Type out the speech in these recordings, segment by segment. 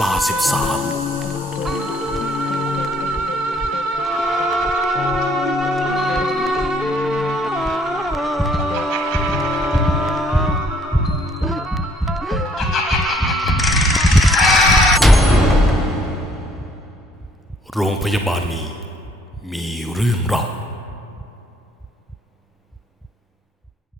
ลาสิบสาม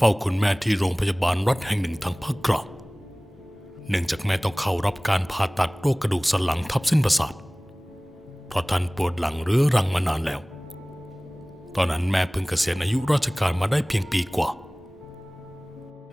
เฝ้าคุณแม่ที่โรงพยาบาลรัฐแห่งหนึ่งทางภาคกลางเนื่องจากแม่ต้องเข้ารับการผ่าตัดโรคกระดูกสันหลังทับเส้นประสาท เพราะท่านปวดหลังเรื้อรังมานานแล้ว ตอนนั้นแม่เพิ่งเกษียณอายุราชการมาได้เพียงปีกว่า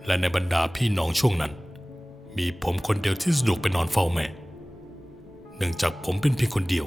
และในบรรดาพี่น้องช่วงนั้น มีผมคนเดียวที่สะดวกไปนอนเฝ้าแม่ เนื่องจากผมเป็นเพียงคนเดียว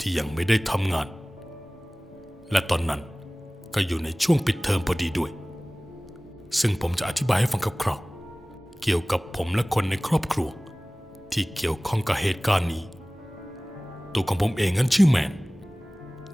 ที่ยังไม่ได้ทำงาน และตอนนั้นก็อยู่ในช่วงปิดเทอมพอดีด้วย ซึ่งผมจะอธิบายให้ฟังคร่าวๆเกี่ยวกับผมและคนในครอบครัว ที่เกี่ยวข้องกับเหตุการณ์นี้ ตัวของผมเองนั้นชื่อแมน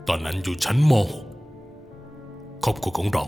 ตอนนั้นอยู่ชั้นม .6 ครอบครัวของเรา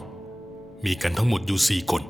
มีกันทั้งหมดอยู่สี่คน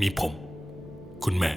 มีผม คุณแม่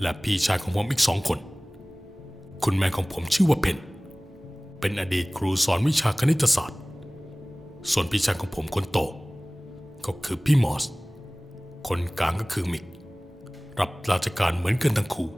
และพี่ชายของผมอีกสองคน คุณแม่ของผมชื่อว่าเพนเป็นอดีตครูสอนวิชาคณิตศาสตร์ ส่วนพี่ชายของผมคนโต ก็คือพี่มอส คนกลางก็คือมิก รับราชการเหมือนกันทั้งคู่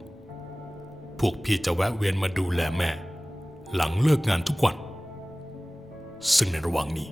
พวกพี่จะแวะเวียนมาดูแลแม่ หลังเลิกงานทุกวัน ซึ่งในระหว่างนี้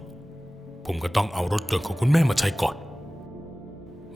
ผมก็ต้องเอารถยนต์ของคุณแม่มาใช้ก่อน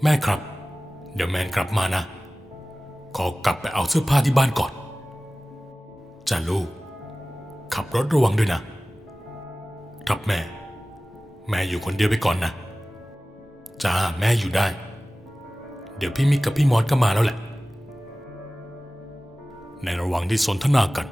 แม่ครับ เดี๋ยวแมนกลับมานะ ขอกลับไปเอาเสื้อผ้าที่บ้านก่อนจ้าลูก ขับรถระวังด้วยนะ ครับแม่ แม่อยู่คนเดียวไปก่อนนะจ้าแม่อยู่ได้ เดี๋ยวพี่มิกกับพี่มอสก็มาแล้วแหละ ในระหว่างที่สนทนากัน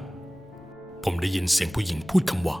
ผมได้ยินเสียงผู้หญิงพูดคำว่า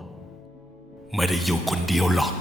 ไม่ได้อยู่คนเดียวหรอก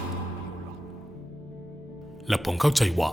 และผมเข้าใจว่า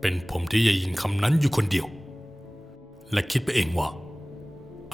เป็นผมที่ได้ยินคำนั้นอยู่คนเดียว และคิดไปเองว่า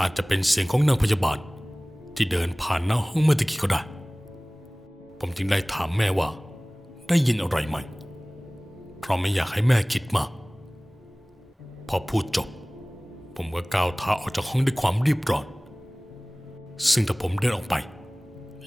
อาจจะเป็นเสียงของนางพยาบาลที่เดินผ่านหน้าห้องเมื่อตะกี้ก็ได้ ผมจึงได้ถามแม่ว่า ได้ยินอะไรไหมเพราะไม่อยากให้แม่คิดมาก พอพูดจบ ผมก็ก้าวเท้าออกจากห้องด้วยความรีบร้อน ซึ่งถ้าผมเดินออกไป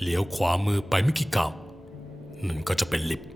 เลี้ยวขวามือไปไม่กี่ก้าวนั่นก็จะเป็นลิฟต์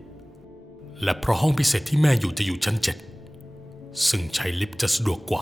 และเพราะห้องพิเศษที่แม่อยู่จะอยู่ชั้นเจ็ดซึ่งใช้ลิฟต์จะสะดวกกว่า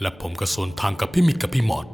และผมก็สวนทางกับพี่มิกกับพี่หมอด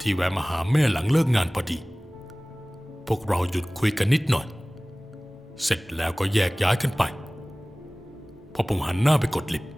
ที่แวะมาหาแม่หลังเลิกงานพอดี พวกเราหยุดคุยกันนิดหน่อย เสร็จแล้วก็แยกย้ายกันไป พอผมหันหน้าไปกดลิฟต์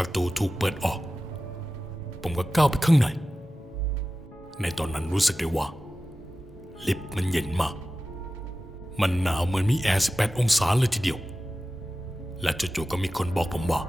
ประตูถูกเปิดออก ผมก็ก้าวไปข้างใน ในตอนนั้นรู้สึกได้ว่า ลิฟต์มันเย็นมาก มันหนาวเหมือนมีแอร์18 องศาเลยทีเดียว และจู่ๆก็มีคนบอกผมว่า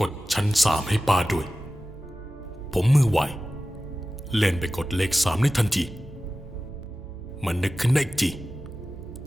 กดชั้นสามให้ป้าด้วย ผมมือไวเล่นไปกดเลขสามในทันที มันนึกขึ้นได้อีกที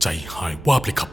ใจหายวาบเลยครับ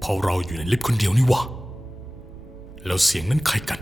เพราะเราอยู่ในลิฟต์คนเดียวนี่ว่า แล้วเสียงนั้นใครกัน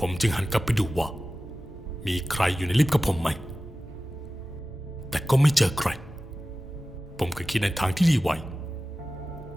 ผมจึงหันกลับไปดูว่า มีใครอยู่ในลิฟต์กับผมไหม แต่ก็ไม่เจอใคร ผมก็คิดในทางที่ดีไว้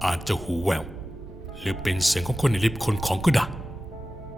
อาจจะหูแวว หรือเป็นเสียงของคนในลิฟต์คนของก็ได้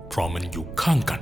เพราะมันอยู่ข้างกัน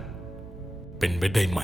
เป็นไปได้ไหม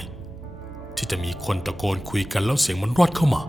ที่จะมีคนตะโกนคุยกันแล้วเสียงมันรอดเข้ามา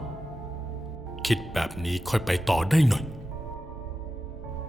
คิดแบบนี้ค่อยไปต่อได้หน่อย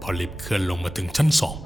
พอลิฟต์เคลื่อนลงมาถึงชั้นสอง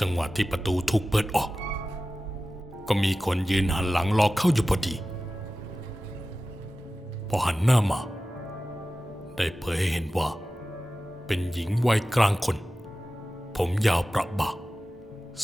จังหวะที่ประตูถูกเปิดออก ก็มีคนยืนหันหลังรอเข้าอยู่พอดี พอหันหน้ามา ได้เผยให้เห็นว่า เป็นหญิงวัยกลางคน ผมยาวประบาก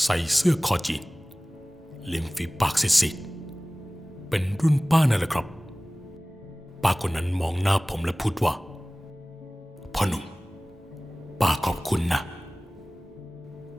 ใส่เสื้อคอจีนริมฝีปากซีดๆเป็นรุ่นป้านั่นแหละครับ ป้าคนนั้นมองหน้าผมและพูดว่าพ่อหนุ่มป้าขอบคุณนะ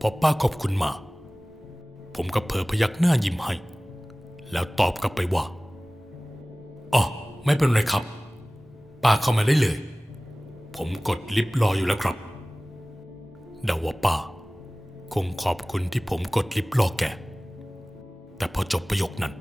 พอป้าขอบคุณมา ผมก็เผลอพยักหน้ายิ้มให้ แล้วตอบกลับไปว่าอ๋อไม่เป็นไรครับ ป้าเข้ามาได้เลย ผมกดลิฟต์รออยู่แล้วครับเดาว่าป้า คงขอบคุณที่ผมกดลิฟต์รอแก แต่พอจบประโยคนั้น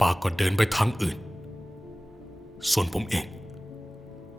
ป้าก็เดินไปทางอื่น ส่วนผมเอง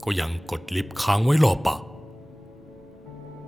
ก็ยังกดลิฟต์ค้างไว้รอป้า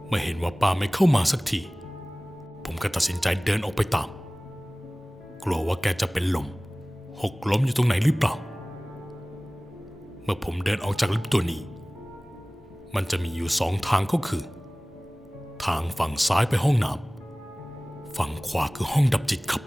เมื่อเห็นว่าป้าไม่เข้ามาสักที ผมก็ตัดสินใจเดินออกไปตาม กลัวว่าแกจะเป็นลม หกล้มอยู่ตรงไหนหรือเปล่า เมื่อผมเดินออกจากลิฟต์ตัวนี้ มันจะมีอยู่สองทางก็คือ ทางฝั่งซ้ายไปห้องน้ำฝั่งขวาคือห้องดับจิตครับ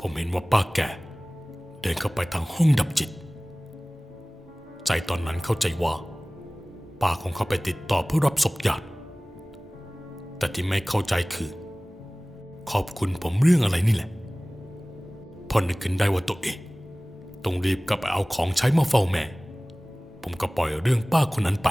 ผมเห็นว่าป้าแกเดินเข้าไปทางห้องดับจิต ใจตอนนั้นเข้าใจว่า ป้าคงเข้าไปติดต่อเพื่อรับศพญาติ แต่ที่ไม่เข้าใจคือ ขอบคุณผมเรื่องอะไรนี่แหละ พอนึกขึ้นได้ว่าตัวเอง ต้องรีบกลับไปเอาของใช้มาเฝ้าแม่ ผมก็ปล่อยเรื่องป้าคนนั้นไป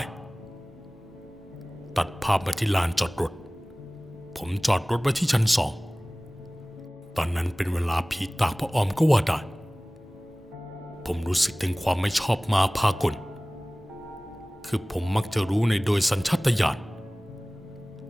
ตัดภาพมาที่ลานจอดรถ ผมจอดรถไว้ที่ชั้นสอง ตอนนั้นเป็นเวลาผีตากพระออมก็ว่าได้ ผมรู้สึกถึงความไม่ชอบมาพากล คือผมมักจะรู้ในโดยสัญชาตญาณ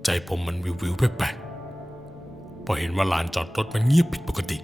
ใจผมมันวิววิวแปลกๆพอเห็นว่าลานจอดรถมันเงียบผิดปกติ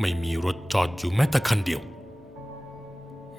ไม่มีรถจอดอยู่แม้แต่คันเดียว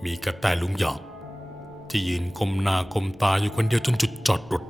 มีกระแต่ลุงยามที่ยืนกลมหน้ากลมตาอยู่คนเดียวจนจุดจอดรถ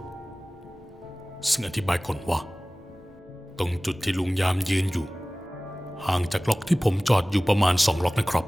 ซึ่งอธิบายก่อนว่า ตรงจุดที่ลุงยามยืนอยู่ ห่างจากล็อกที่ผมจอดอยู่ประมาณสองล็อกนะครับ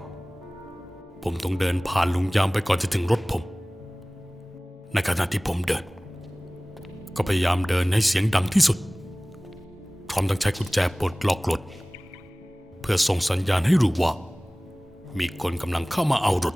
ผมต้องเดินผ่านลุงยามไปก่อนจะถึงรถผม ในขณะที่ผมเดิน ก็พยายามเดินให้เสียงดังที่สุด พร้อมทั้งใช้กุญแจปลดล็อกรถเพื่อส่งสัญญาณให้รู้ว่า มีคนกำลังเข้ามาเอารถ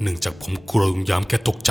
เนื่องจากผมกลัวลุงยามแกตกใจ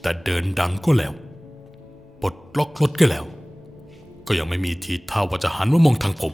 แต่เดินดังก็แล้วปลดล็อกรถก็แล้ว ก็ยังไม่มีทีท่าว่าจะหันมามองทางผม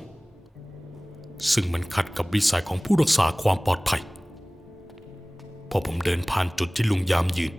ซึ่งมันขัดกับวิสัยของผู้รักษาความปลอดภัย อผมเดินผ่านจุดที่ลุงยามยืน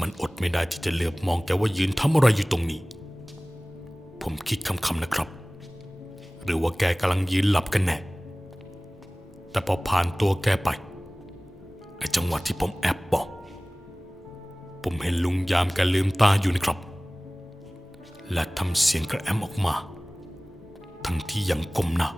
มันอดไม่ได้ที่จะเหลือบมองแกว่ายืนทำอะไรอยู่ตรงนี้ ผมคิดคำๆนะครับ หรือว่าแกกำลังยืนหลับกันแน่ แต่พอผ่านตัวแกไปไอ้จังหวะที่ผมแอบบอกผมเห็นลุงยามแกลืมตาอยู่นะครับ และทำเสียงกระแอมออกมา ทั้งที่ยังก้มหน้า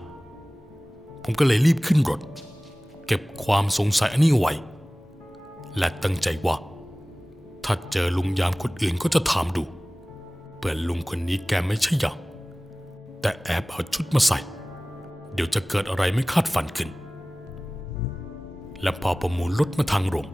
ผมก็เลยรีบขึ้นรถ เก็บความสงสัยอันนี้ไว้ และตั้งใจว่า ถ้าเจอลุงยามคนอื่นก็จะถามดูเผื่อลุงคนนี้แกไม่ใช่อย่างแต่แอบเอาชุดมาใส่ เดี๋ยวจะเกิดอะไรไม่คาดฝันขึ้น และพอประมูลรถมาทางรง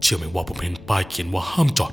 เชื่อไหมว่าผมเห็นป้ายเขียนว่าห้ามจอด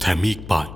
แถมมีอีกป้าย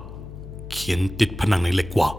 เขียนติดผนังในเหล็กว่า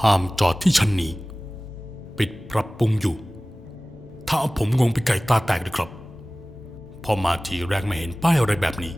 ห้ามจอดที่ชั้นนี้ ปิดปรับปรุงอยู่ ถ้าผมงงไปไก่ตาแตกเลยครับ พอมาทีแรกไม่เห็นป้ายอะไรแบบนี้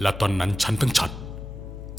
และตอนนั้นชั้นทั้งชั้น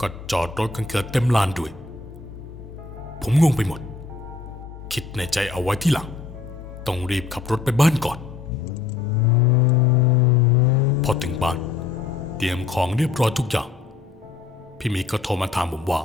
ก็จอดรถกันเกิดเต็มลานด้วย ผมงงไปหมด คิดในใจเอาไว้ที่หลัง ต้องรีบขับรถไปบ้านก่อน พอถึงบ้าน เตรียมของเรียบร้อยทุกอย่าง พี่มีก็โทรมาถามผมว่า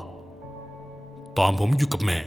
ตอนผมอยู่กับแม่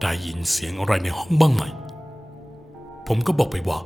ได้ยินเสียงอะไรในห้องบ้างไหม ผมก็บอกไปว่า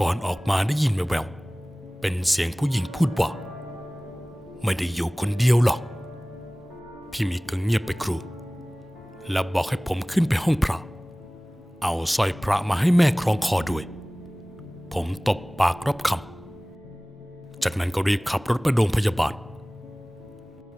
ก่อนออกมาได้ยินแววๆเป็นเสียงผู้หญิงพูดว่า ไม่ได้อยู่คนเดียวหรอก พี่มีก็เงียบไปครู แล้วบอกให้ผมขึ้นไปห้องพระ เอาสร้อยพระมาให้แม่คล้องคอด้วย ผมตบปากรับคำ จากนั้นก็รีบขับรถไปโรงพยาบาล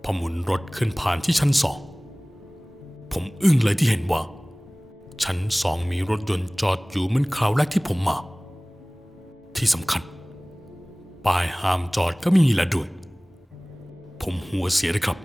พอหมุนรถขึ้นผ่านที่ชั้นสอง ผมอึ้งเลยที่เห็นว่า ชั้นสองมีรถยนต์จอดอยู่เหมือนคราวแรกที่ผมมา ที่สำคัญ ป้ายห้ามจอดก็ไม่มีละด้วย ผมหัวเสียเลยครับ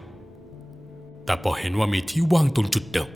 แต่พอเห็นว่ามีที่ว่างตรงจุดเดิม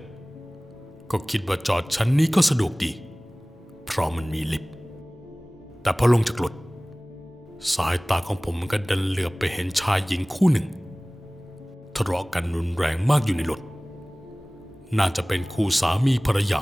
ก็คิดว่าจอดชั้นนี้ก็สะดวกดี เพราะมันมีลิฟต์แต่พอลงจากรถสายตาของผมมันก็ดันเหลือบไปเห็นชายหญิงคู่หนึ่งทะเลาะกันรุนแรงมากอยู่ในรถ น่าจะเป็นคู่สามีภรรยา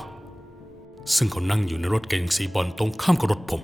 ซึ่งเขานั่งอยู่ในรถเก๋งสีบอลตรงข้ามกับรถผม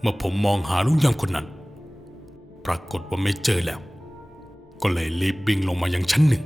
เมื่อผมมองหาลุงยามคนนั้น ปรากฏว่าไม่เจอแล้ว ก็เลยรีบวิ่งลงมายังชั้นหนึ่ง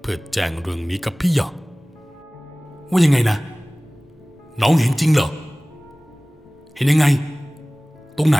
เพื่อแจ้งเรื่องนี้กับพี่หยามว่ายังไงนะ น้องเห็นจริงเหรอ เห็นยังไง ตรงไหน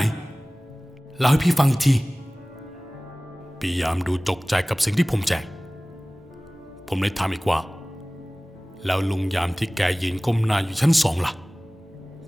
เล่าให้พี่ฟังอีกที พี่ยามดูตกใจกับสิ่งที่ผมแจ้ง ผมเลยถามอีกว่า แล้วลุงยามที่แกยืนก้มหน้าอยู่ชั้นสองล่ะ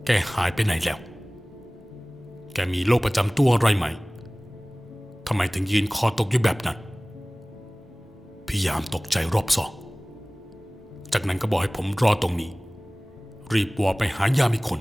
แกแกหายไปไหนแล้ว แกมีโรคประจำตัวอะไรไหมทำไมถึงยืนคอตกอยู่แบบนั้น พี่ยามตกใจรอบสอง จากนั้นก็บอกให้ผมรอตรงนี้ รีบวอไปหายามอีกคน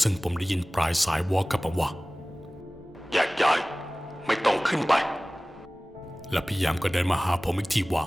ซึ่งผมได้ยินปลายสายวอกลับมาว่าแยกย้ายไม่ต้องขึ้นไป และพี่ยามก็เดินมาหาผมอีกทีว่า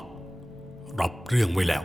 รับเรื่องไว้แล้ว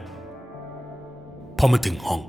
พอมาถึงห้อง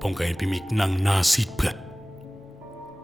ผมก็เห็นพี่มิกนั่งหน้าซีดเพื่อน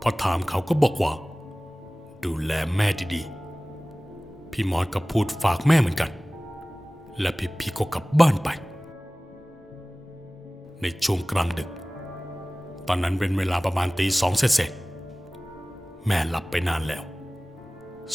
พอถามเขาก็บอกว่า ดูแลแม่ดีๆ พี่มอสก็พูดฝากแม่เหมือนกัน และพี่พีก็กลับบ้านไป ในช่วงกลางดึก ตอนนั้นเป็นเวลาประมาณตีสองเสร็จๆแม่หลับไปนานแล้ว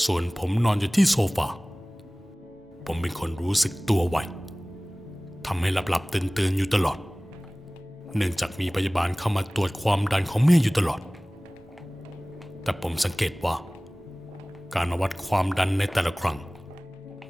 ส่วนผมนอนอยู่ที่โซฟา ผมเป็นคนรู้สึกตัวไวทำให้หลับๆตื่นๆอยู่ตลอด เนื่องจากมีพยาบาลเข้ามาตรวจความดันของแม่อยู่ตลอด แต่ผมสังเกตว่า การมาวัดความดันในแต่ละครั้ง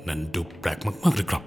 นั้นดูแปลกมากๆเลยครับ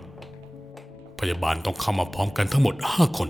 พยาบาลต้องเข้ามาพร้อมกันทั้งหมดห้าคน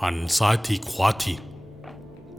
หันซ้ายทีขวาที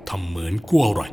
ทำเหมือนกลัวอะไร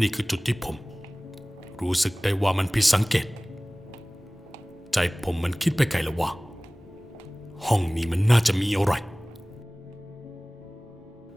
นี่คือจุดที่ผม รู้สึกได้ว่ามันผิดสังเกต ใจผมมันคิดไปไกลแล้วว่า ห้องนี้มันน่าจะมีอะไร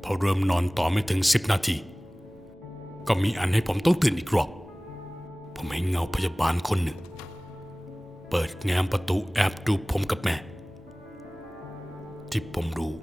พอเริ่มนอนต่อไม่ถึงสิบนาที ก็มีอันให้ผมต้องตื่นอีกรอบ ผมเห็นเงาพยาบาลคนหนึ่ง เปิดแง้มประตูแอบดูผมกับแม่ ที่ผมรู้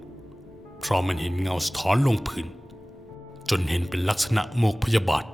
เพราะมันเห็นเงาสะท้อนลงพื้น จนเห็นเป็นลักษณะโมกพยาบาล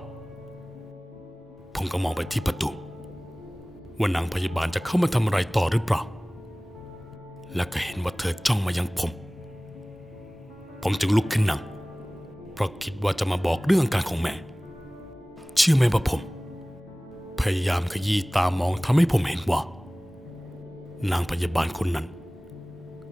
ผมก็มองไปที่ประตู ว่านางพยาบาลจะเข้ามาทำอะไรต่อหรือเปล่า และก็เห็นว่าเธอจ้องมายังผม ผมจึงลุกขึ้นนั่ง เพราะคิดว่าจะมาบอกเรื่องอาการของแม่ เชื่อไหมว่าผม พยายามขยี้ตามองทำให้ผมเห็นว่า นางพยาบาลคนนั้น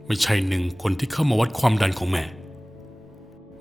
ไม่ใช่หนึ่งคนที่เข้ามาวัดความดันของแม่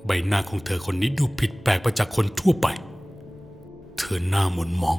ใบหน้าของเธอคนนี้ดูผิดแปลกไปจากคนทั่วไป เธอหน้าหม่นมอง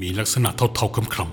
มีลักษณะเท่าๆคำ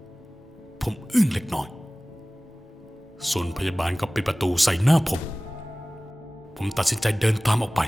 ๆผมอึ้งเล็กน้อย ส่วนพยาบาลก็ปิดประตูใส่หน้าผม ผมตัดสินใจเดินตามออกไป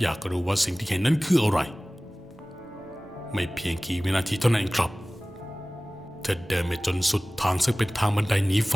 อยากรู้ว่าสิ่งที่เห็นนั้นคืออะไร ไม่เพียงกี่วินาทีเท่านั้นเองครับ เธอเดินไปจนสุดทางซึ่งเป็นทางบันไดหนีไฟ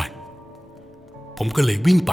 ผมก็เลยวิ่งไป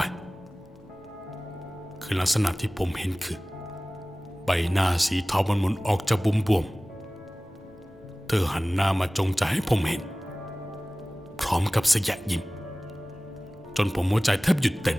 คือลักษณะที่ผมเห็นคือ ใบหน้าสีเทามันหมุนออกจากบุมบวมเธอหันหน้ามาจงใจให้ผมเห็น พร้อมกับสยะยิ้ม จนผมหัวใจแทบหยุดเต้น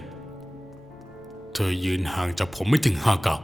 เธอยืนห่างจากผมไม่ถึงห้าก้าว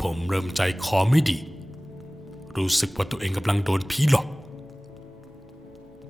ผมเริ่มใจคอไม่ดี รู้สึกว่าตัวเองกำลังโดนผีหลอก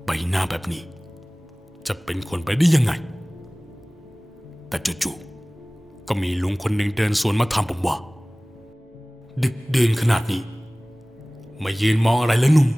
ใบหน้าแบบนี้ จะเป็นคนไปได้ยังไง แต่จู่ๆก็มีลุงคนหนึ่งเดินสวนมาถามผมว่า ดึกเดินขนาดนี้ มายืนมองอะไรแล้วหนุ่ม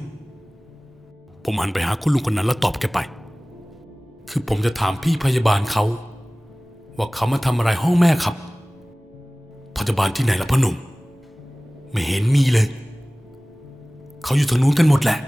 ผมหันไปหาคุณลุงคนนั้นแล้วตอบแกไป คือผมจะถามพี่พยาบาลเขา ว่าเขามาทำอะไรห้องแม่ครับ พยาบาลที่ไหนล่ะพ่อหนุ่ม ไม่เห็นมีเลย เขาอยู่ทางนู้นกันหมดแหละ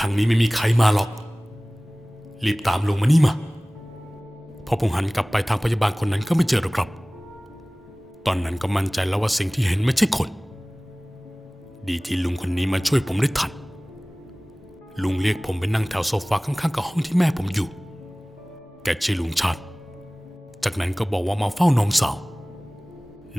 ทางนี้ไม่มีใครมาหรอก รีบตามลงมานี่มา พอผมหันกลับไปทางพยาบาลคนนั้นก็ไม่เจอหรอกครับ ตอนนั้นก็มั่นใจแล้วว่าสิ่งที่เห็นไม่ใช่คน ดีที่ลุงคนนี้มาช่วยผมได้ทัน ลุงเรียกผมไปนั่งแถวโซฟาข้างๆกับห้องที่แม่ผมอยู่ แกชื่อลุงชาติจากนั้นก็บอกว่ามาเฝ้าน้องสาว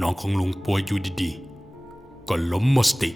น้องของลุงป่วยอยู่ดีๆ ก็ล้มหมดสติ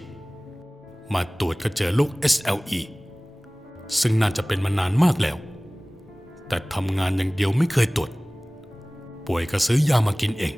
มาตรวจก็เจอโรค SLE ซึ่งน่าจะเป็นมานานมากแล้ว แต่ทำงานอย่างเดียวไม่เคยตรวจ ป่วยก็ซื้อยามากินเอง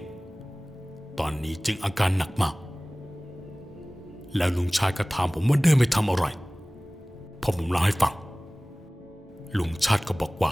ตอนนี้จึงอาการหนักมาก แล้วลุงชายก็ถามผมว่าเดินไปทำอะไรพอผมเล่าให้ฟัง ลุงชาติก็บอกว่า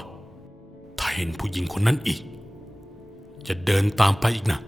ถ้าเห็นผู้หญิงคนนั้นอีก จะเดินตามไปอีกนะ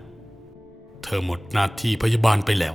เธอหมดหน้าที่พยาบาลไปแล้ว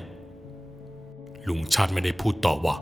ลุงชาติไม่ได้พูดต่อว่า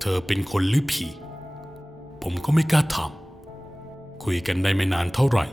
เธอเป็นคนหรือผี ผมก็ไม่กล้าถาม คุยกันได้ไม่นานเท่าไหร่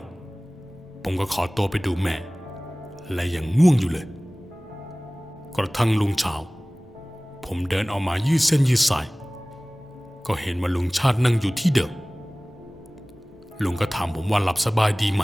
ผมก็ขอตัวไปดูแม่ และยังง่วงอยู่เลย กระทั่งลุงเช้า ผมเดินออกมายืดเส้นยืดสาย ก็เห็นว่าลุงชาตินั่งอยู่ที่เดิม ลุงก็ถามผมว่าหลับสบายดีไหม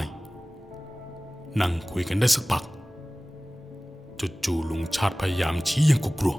นั่งคุยกันได้สักพักจู่ๆลุงชาติพยายามชี้ยังกลัว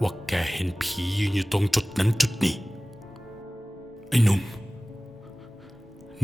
ว่าแกเห็นผียืนอยู่ตรงจุดนั้นจุดนี้ ไอ้หนุ่ม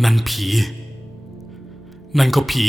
นั่นผี นั่นก็ผี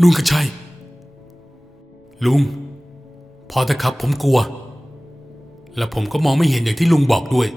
นุ่งก็ใช่ ลุง พอแต่ครับผมกลัว และผมก็มองไม่เห็นอย่างที่ลุงบอกด้วย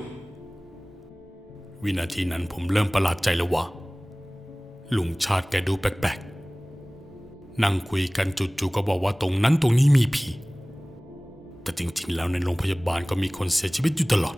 วินาทีนั้นผมเริ่มประหลาดใจแล้วว่าลุงชาติแกดูแปลกๆ นั่งคุยกันจู่ๆก็บอกว่าตรงนั้นตรงนี้มีผีแต่จริงๆ แล้วในโรงพยาบาลก็มีคนเสียชีวิตอยู่ตลอด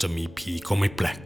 จะมีผีก็ไม่แปลก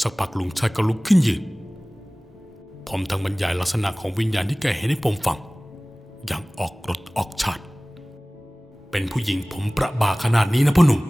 สักพักลุงชาติก็ลุกขึ้นยืน ผมทั้งบรรยายลักษณะของวิญญาณที่แกเห็นให้ผมฟัง อย่างออกรถออกชาติ เป็นผู้หญิงผมประบาขนาดนี้นะพ่อหนุ่ม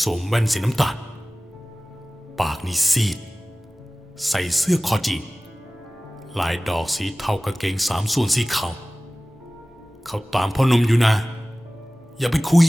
สวมแว่นสีน้ำตาล ปากนี่ซีด ใส่เสื้อคอจีนลายดอกสีเทากางเกงสามส่วนสีขาวเขาตามพ่อหนุ่มอยู่นะ อย่าไปคุย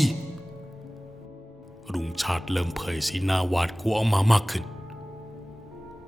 รุงชาติเริ่มเผยสีหน้าหวาดกลัวออกมามากขึ้น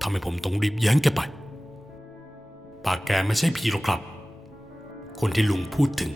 ทำให้ผมต้องรีบแย้งแกไป ปากแกไม่ใช่ผีหรอกครับ คนที่ลุงพูดถึง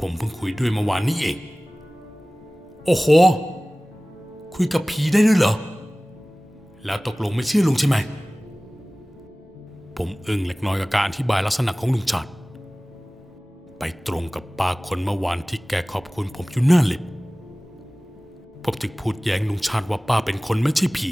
ผมเพิ่งคุยด้วยเมื่อวานนี้เอง โอ้โห คุยกับผีได้ด้วยเหรอ แล้วตกลงไม่เชื่อลุงใช่ไหม ผมอึ้งเล็กน้อยกับการอธิบายลักษณะของลุงชาติไปตรงกับปากคนเมื่อวานที่แกขอบคุณผมอยู่หน้าลิฟต์ผมจึงพูดแย้งลุงชาติว่าป้าเป็นคนไม่ใช่ผี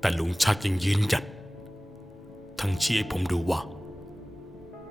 แต่ลุงชาติยังยืนหยัด ทั้งชี้ให้ผมดูว่า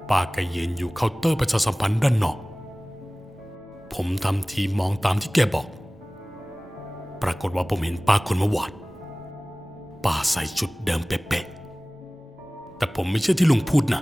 ป้าแกยืนอยู่เคาน์เตอร์ประชาสัมพันธ์ด้านนอก ผมทำทีมองตามที่แกบอก ปรากฏว่าผมเห็นป้าคนเมื่อวานป้าใส่ชุดเดิมเป๊ะๆ แต่ผมไม่เชื่อที่ลุงพูดนะ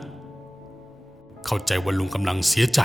เข้าใจว่าลุงกำลังเสียใจ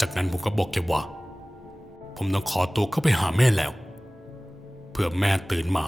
จากนั้นผมก็บอกแกว่า ผมต้องขอตัวเข้าไปหาแม่แล้ว เพื่อแม่ตื่นมา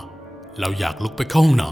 แล้วอยากลุกไปเข้าห้องน้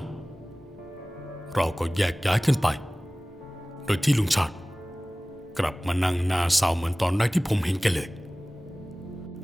ำเราก็แยกย้ายกันไป โดยที่ลุงชาติกลับมานั่งหน้าเศร้าเหมือนตอนแรกที่ผมเห็นแกเลย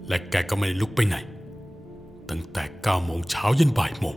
และแกก็ไม่ได้ลุกไปไหน ตั้งแต่เก้าโมงเช้ายันบ่ายโมง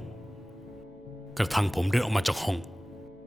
กระทั่งผมเดินออกมาจากห้อง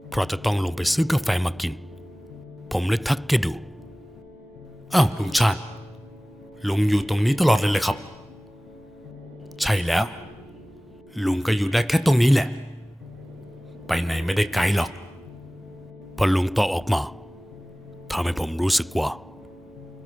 เพราะจะต้องลงไปซื้อกาแฟมากิน ผมเลยทักแกดูอ้าวลุงชาติลุงอยู่ตรงนี้ตลอดเลยเลยครับ ใช่แล้ว ลุงก็อยู่ได้แค่ตรงนี้แหละ ไปไหนไม่ได้ไกลหรอก พอลุงตอบออกมาทำให้ผมรู้สึกว่า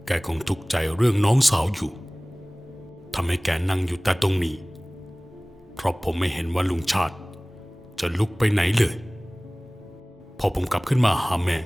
แกคงทุกข์ใจเรื่องน้องสาวอยู่ทำให้แกนั่งอยู่แต่ตรงนี้ เพราะผมไม่เห็นว่าลุงชาติ จะลุกไปไหนเลย พอผมกลับขึ้นมาหาแม่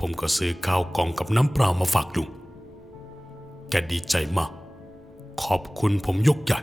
ผมก็ซื้อข้าวกล่องกับน้ำเปล่ามาฝากลุง แกดีใจมาก ขอบคุณผมยกใหญ่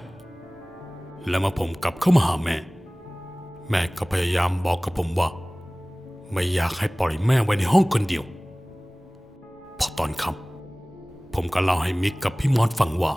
แล้วมาผมกลับเข้ามาหาแม่ แม่ก็พยายามบอกกับผมว่า ไม่อยากให้ปล่อยแม่ไว้ในห้องคนเดียว พอตอนค่ำผมก็เล่าให้มิกกับพี่มอสฟังว่า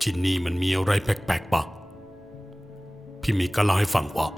ที่นี่มันมีอะไรแปลกๆบ้างพี่มิกก็เล่าให้ฟังว่า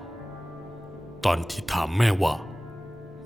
ตอนที่ถามแม่ว่า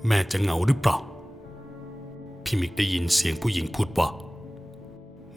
แม่จะเหงาหรือเปล่า พี่มิกได้ยินเสียงผู้หญิงพูดว่า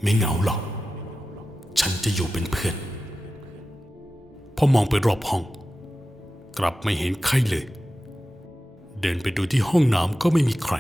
ไม่เหงาหรอก ฉันจะอยู่เป็นเพื่อน พอมองไปรอบห้อง กลับไม่เห็นใครเลย เดินไปดูที่ห้องน้ำก็ไม่มีใคร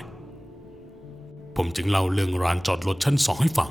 ผมจึงเล่าเรื่องร้านจอดรถชั้นสองให้ฟัง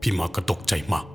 พี่หมอก็ตกใจมาก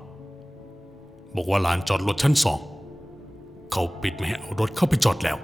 บอกว่าร้านจอดรถชั้นสอง เขาปิดไม่ให้เอารถเข้าไปจอดแล้ว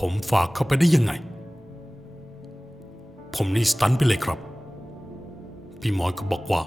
ผมฝากเข้าไปได้ยังไง ผมนี่สตันไปเลยครับ พี่หมอก็บอกว่า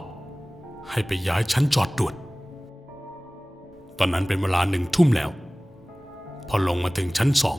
ให้ไปย้ายชั้นจอดด่วน ตอนนั้นเป็นเวลาหนึ่งทุ่มแล้ว พอลงมาถึงชั้นสอง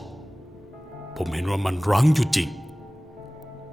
ผมเห็นว่ามันรั้งอยู่จริง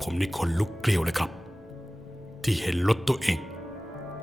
ผมนี่คนลุกเกลียวเลยครับ ที่เห็นรถตัวเอง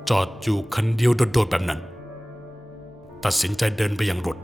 จอดอยู่คันเดียวโดดๆแบบนั้น ตัดสินใจเดินไปยังรถ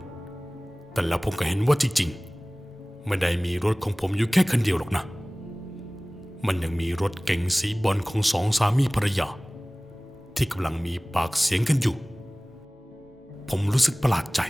แต่แล้วผมก็เห็นว่าจริงๆไม่ได้มีรถของผมอยู่แค่คันเดียวหรอกนะ มันยังมีรถเก๋งสีบอลของสองสามีภรรยา ที่กำลังมีปากเสียงกันอยู่ ผมรู้สึกประหลาดใจ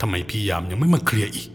ทำไมพี่ยามยังไม่มาเคลียร์อีก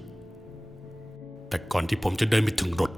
แต่ก่อนที่ผมจะเดินไปถึงรถ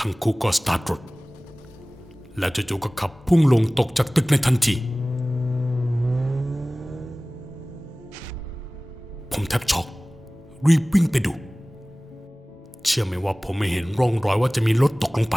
ทั้งคู่ก็สตาร์ทรถ แล้วจู่ๆก็ขับพุ่งลงตกจากตึกในทันที ผมแทบช็อก รีบวิ่งไปดู เชื่อไหมว่าผมไม่เห็นร่องรอยว่าจะมีรถตกลงไป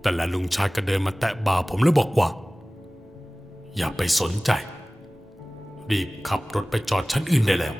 แต่และลุงชายก็เดินมาแตะบ่าผมแล้วบอกว่า อย่าไปสนใจ รีบขับรถไปจอดชั้นอื่นได้แล้ว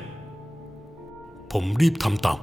ผมรีบทำตาม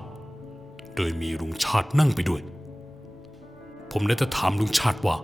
โดยมีลุงชาตินั่งไปด้วย ผมได้แต่ถามลุงชาติว่า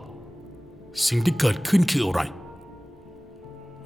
สิ่งที่เกิดขึ้นคืออะไร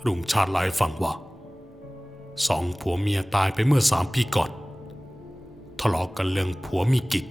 ลุงชาติลาให้ฟังว่า สองผัวเมียตายไปเมื่อสามปีก่อน ทะเลาะกันเรื่องผัวมีกิ๊ก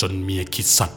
จนเมียคิดสั้น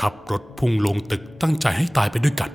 ขับรถพุ่งลงตึกตั้งใจให้ตายไปด้วยกัน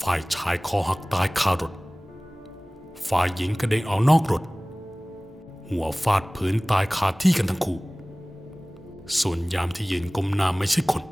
ฝ่ายชายคอหักตายคารถ ฝ่ายหญิงกระเด็นออกนอกรถ หัวฟาดพื้นตายคาที่กันทั้งคู่ ส่วนยามที่ยืนก้มหน้าไม่ใช่คน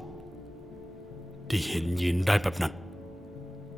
ที่เห็นยืนได้แบบนั้น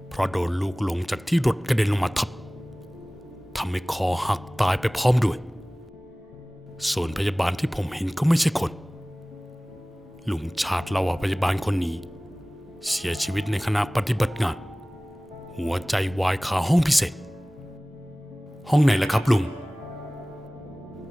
เพราะโดนลูกหลงจากที่รถกระเด็นลงมาทับทำให้คอหักตายไปพร้อมด้วย ส่วนพยาบาลที่ผมเห็นก็ไม่ใช่คน ลุงชาติเล่าว่าพยาบาลคนนี้ เสียชีวิตในขณะปฏิบัติงาน หัวใจวายคาห้องพิเศษ ห้องไหนล่ะครับลุง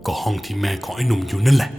ก็ห้องที่แม่ของไอ้หนุ่มอยู่นั่นแหละ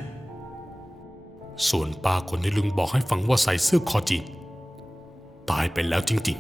ส่วนป้าคนที่ลุงบอกให้ฟังว่าใส่เสื้อคอจีนตายไปแล้วจริง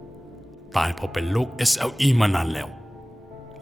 ๆ ตายเพราะเป็นโรค SLE มานานแล้ว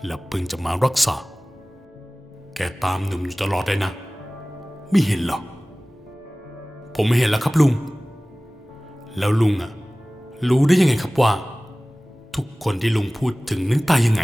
แล้วเพิ่งจะมารักษา แกตามหนุ่มอยู่ตลอดเลยนะ ไม่เห็นหรอกผมไม่เห็นแล้วครับลุง แล้วลุงอะรู้ได้ยังไงครับว่า ทุกคนที่ลุงพูดถึงนั้นตายยังไง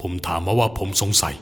ผมถามมาว่าผมสงสัย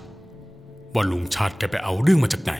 ว่าลุงชาติแกไปเอาเรื่องมาจากไหน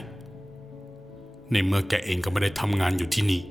ในเมื่อแกเองก็ไม่ได้ทำงานอยู่ที่นี่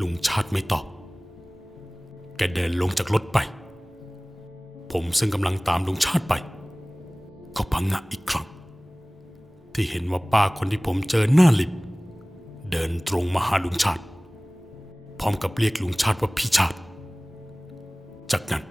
ลุงชาติไม่ตอบ แกเดินลงจากรถไป ผมซึ่งกำลังตามลุงชาติไป ก็พังงะอีกครั้ง ที่เห็นว่าป้าคนที่ผมเจอหน้าลิฟต์เดินตรงมาหาลุงชาติ พร้อมกับเรียกลุงชาติว่าพี่ชาติ จากนั้น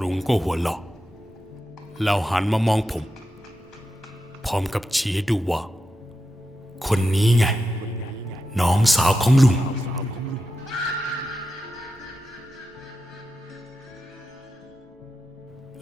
ลุงก็หัวเราะแล้วหันมามองผม ร้อมกับชี้ให้ดูว่า คนนี้ไง น้องสาวของลุง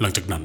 หลังจากนั้น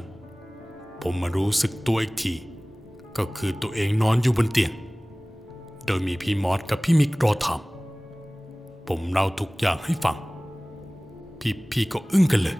ผมมารู้สึกตัวอีกที ก็คือตัวเองนอนอยู่บนเตียง โดยมีพี่มอสกับพี่มิกรอถามผมเล่าทุกอย่างให้ฟัง พี่พี่ก็อึ้งกันเลย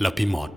แล้วพี่มอส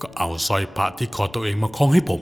ก็เอาสร้อยพระที่คอตัวเองมาคล้องให้ผม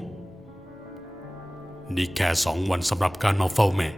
นี่แค่สองวันสำหรับการมาเฝ้าแม่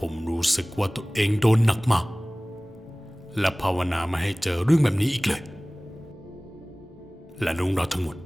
ผมรู้สึกว่าตัวเองโดนหนักมาก และภาวนาไม่ให้เจอเรื่องแบบนี้อีกเลย และเรื่องราวทั้งหมด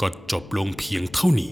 ก็จบลงเพียงเท่านี้